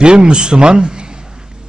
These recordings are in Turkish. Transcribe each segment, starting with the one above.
Bir Müslüman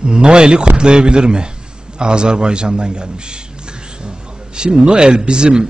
Noel'i kutlayabilir mi? Azerbaycan'dan gelmiş. Şimdi Noel bizim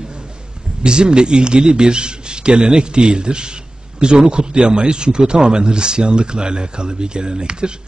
bizimle ilgili bir gelenek değildir. Biz onu kutlayamayız çünkü o tamamen Hristiyanlıkla alakalı bir gelenektir.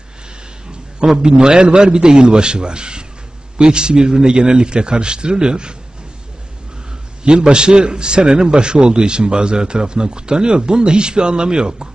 Ama bir Noel var bir de yılbaşı var. Bu ikisi birbirine genellikle karıştırılıyor. Yılbaşı senenin başı olduğu için bazıları tarafından kutlanıyor. Bunda hiçbir anlamı yok.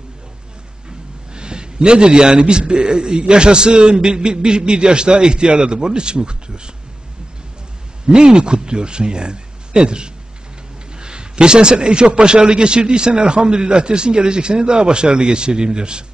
Nedir yani? Biz e, yaşasın bir, bir, bir, bir yaş daha ihtiyarladı. Bunun için mi kutluyorsun? Neyini kutluyorsun yani? Nedir? Geçen sene çok başarılı geçirdiysen elhamdülillah dersin gelecek sene daha başarılı geçireyim dersin.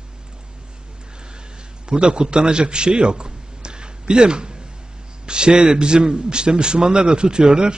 Burada kutlanacak bir şey yok. Bir de şey bizim işte Müslümanlar da tutuyorlar.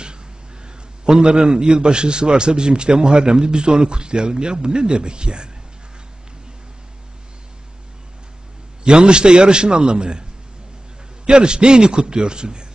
Onların yılbaşısı varsa bizimki de Muharrem'di. Biz de onu kutlayalım. Ya bu ne demek yani? Yanlışta yarışın anlamı ne? Yarış neyini kutluyorsun yani?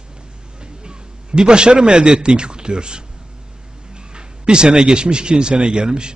Bir başarı mı elde ettin ki kutluyorsun? Bir sene geçmiş, ikinci sene gelmiş.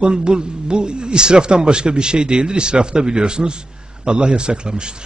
Bu, bu, bu israftan başka bir şey değildir. İsrafta biliyorsunuz Allah yasaklamıştır.